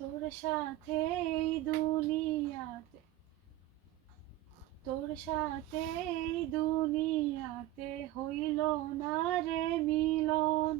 তোর সাথে এই দুনিয়াতে, তোর সাথে এই দুনিয়াতে হইল না রে মিলন।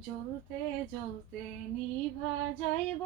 জ্বলতে জ্বলতে নিভা যাইব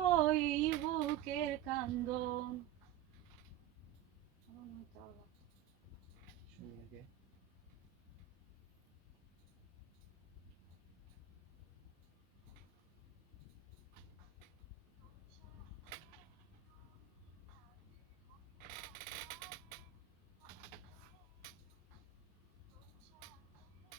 এই বুকের কান্দন।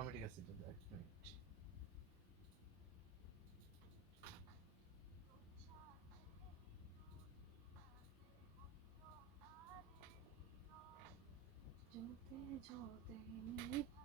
শুনি আগে কমেডি ক্যাসেটে দাও এক মিনিট জ্বলতে জ্বলতে নিভা